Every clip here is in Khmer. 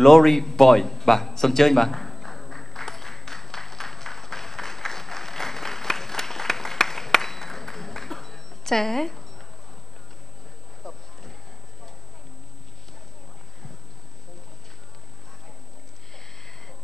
Glory Boy បាទសូមអញ្ជើញបាទចា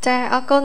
ចាអរគុណ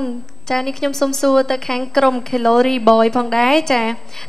ចានេះខ្ញុំសូមសួរទៅខាងក្រុម Calorie Boy ផងដែរចា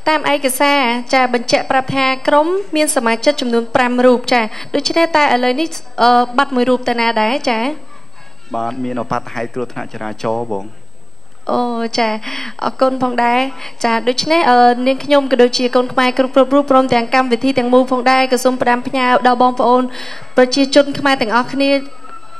តាមឯកសារចាបញ្ជាក់ប្រាប់ថាក្រុមមានសមាជិកចំនួន5រូបចាដូច្នេះតែឥឡូវនេះអឺបាត់មួយរូបទៅណាដែរចា បាទមានអបតហេតុគ្រោះថ្នាក់ចរាចរណ៍បងអូចាអរគុណផងដែរចាដូច្នេះអឺនាងខ្ញុំក៏ដូចជាកូនខ្មែរគ្រប់គ្រប់រូបព្រមទាំងកម្មវិធីទាំងមូលផងដែរក៏សូមផ្ដាំផ្ញើដល់បងប្អូនប្រជាជនខ្មែរទាំងអស់គ្នា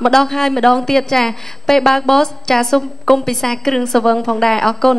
ម្ដងហើយម្ដងទៀតចាពេលបើកបសចាសូមគុំពិសាគ្រឿងសវឹងផងដែរអរគុណ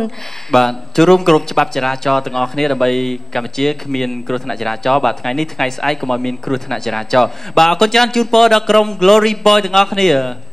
បាទចូលរួមគ្រប់ច្បាប់ចរាចរណ៍ទាំងអស់គ្នាដើម្បីកម្ពុជាគ្មានគ្រោះថ្នាក់ចរាចរណ៍បាទថ្ងៃនេះថ្ងៃស្អែកកុំឲ្យមានគ្រោះថ្នាក់ចរាចរណ៍បាទអរគុណច្រើនជូនពរដល់ក្រុម Glory Boy ទាំងអស់គ្នា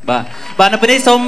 បាទបាទនៅពេលនេះសូម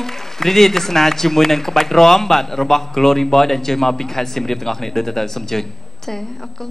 រីករាយទេសនាជាមួយនឹងក្បាច់រាំបាទរបស់ Glory Boy ដែលអញ្ជើញមកពីខេត្តសៀមរាបទាំងអស់គ្នាដូចទៅទៅសូមអញ្ជើញចាអរគុណ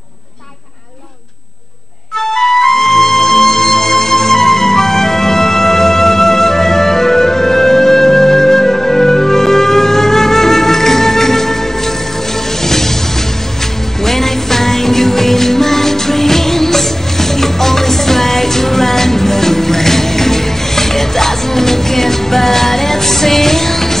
but it seems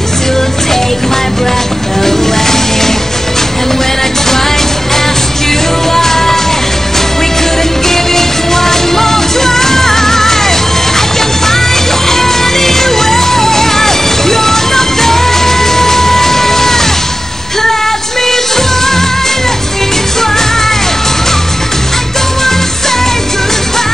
you still take my breath away.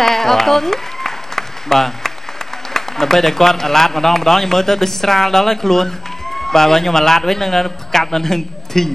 ចាអរគុណបាទនៅពេលដែលគាត់អាឡាតម្ដងម្ដងខ្ញុំមើលទៅដូចស្រាលដល់ហើយខ្លួនបាទបើខ្ញុំអាឡាតវិញនឹងនៅកាត់នៅនឹងធីង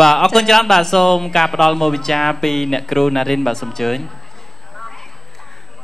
បាទអរគុណច្រើនបាទសូមការផ្ដល់មកវិចារពីអ្នកគ្រូណារិនបាទសូមអញ្ជើញ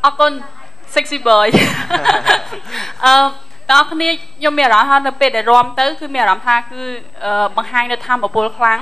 អរគុណ sexy boy អឺតើគ្នាខ្ញុំមានអារម្មណ៍ថានៅពេលដែលរំទៅគឺមានអារម្មណ៍ថាគឺអឺបង្ហាញនៅធម៌ពលខ្លាំង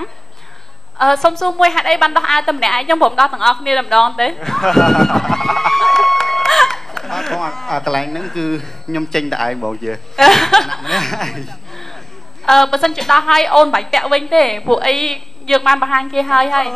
អឺសុំសួរមួយហេតុអីបានដោះអាវតែម្នាក់ឯងចឹងព្រមដោះទាំងអស់គ្នាតែម្ដងទៅអត់ក្នុងអាកន្លែងហ្នឹងគឺខ្ញុំចេញតែឯងបងយើម្នាក់ឯងអឺបើសិនជាដោះឲ្យអូនបាច់ពាក់វិញទេពួកអីយើងបានបង្ហាញគេហើយហើយ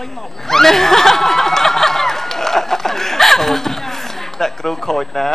ដាក់គ្រូខូចណា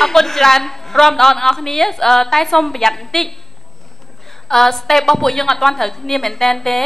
អរគុណច្រើនរំដល់ទាំងអស់គ្នាអឺតែសូមប្រយ័ត្នបន្តិចអឺ step របស់ពួកយើងអត់ទាន់ត្រូវគ្នាមែនតែនទេ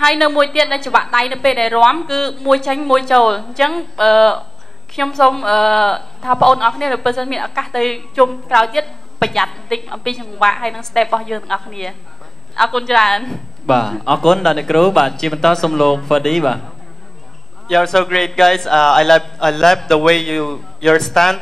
ហើយនៅមួយទៀតនៅច្បាក់ដៃនៅពេលដែលរំគឺមួយចេញមួយចូលអញ្ចឹងអឺខ្ញុំសូមអឺថាបងប្អូនទាំងអស់គ្នានៅពេលសិនមានឱកាសទៅជុំក្រោយទៀតប្រយ័ត្នបន្តិចអំពីចង្វាក់ហើយនឹង step របស់យើងទាំងអស់គ្នាអរគុណច្រើនបាទអរគុណដល់អ្នកគ្រូបាទជាបន្តសូមលោក Ferdy បាទ You're so great guys uh, I love I love the way you your stand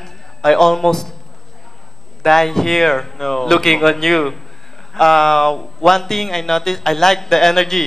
I almost die here No. looking on you uh, one thing I noticed I like the energy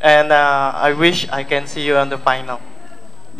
and uh, I wish I can see you on the final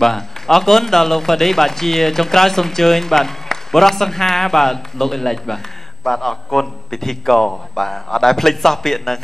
បាទអរគុណដល់លោក Ferdy បាទជាចុងក្រោយសូមអញ្ជើញបាទបរិសសង្ហាបាទលោក Alex បាទបាទអរគុណពិធីករបាទអត់ដែលភ្លេចសោះពាក្យហ្នឹង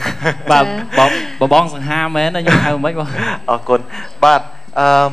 បាទបងបបងសង្ហាមែនណាខ្ញុំហៅមិនបងអរគុណបាទអឺម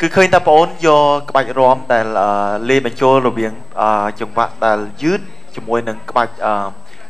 គឺឃើញតែបងអូនយកក្បាច់រាំដែលអឺលេងបញ្ចូលរវាងអឺចង្វាក់ដែលយឺត ជាមួយនឹងក្បាច់អឺ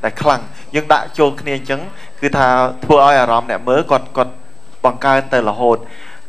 ដែលខ្លាំងយើងដាក់ចូលគ្នាអញ្ចឹងគឺថាធ្វើឲ្យអារម្មណ៍អ្នកមើលគាត់គាត់បង្កើនទៅរហូត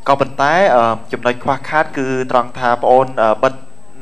ក៏ប៉ុន្តែអឺចំណុចខ្វះខាត គឺត្រង់ថាបងអូនអឺបិទ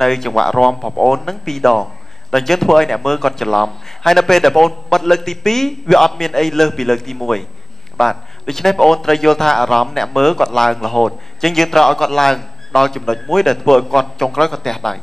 នៅចង្វាក់រាំរបស់បងអូនហ្នឹងពីរដងដល់អញ្ចឹងធ្វើឲ្យអ្នកមើលគាត់ច្រឡំហើយនៅពេលដែលបងអូនបិទលើកទី2វាអត់មានអីលើសពីលើកទី1បាទដូច្នេះបងអូនត្រូវយល់ថាអារម្មណ៍អ្នកមើលគាត់ឡើងរហូតអញ្ចឹងយើងត្រូវឲ្យគាត់ឡើងដល់ចំណុចមួយដែលធ្វើឲ្យគាត់ចុងក្រោយគាត់ទះដៃ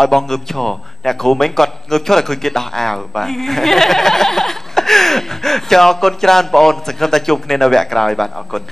ឲ្យបងងើបឈរអ្នកគ្រូមិញគាត់ងើបឈរតែឃើញគេដោះអាវបាទចាអរគុណច្រើនបងអូនសង្ឃឹមថាជួបគ្នានៅវគ្គក្រោយបាទអរគុណ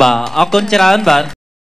បាទអរគុណច្រើនបាទ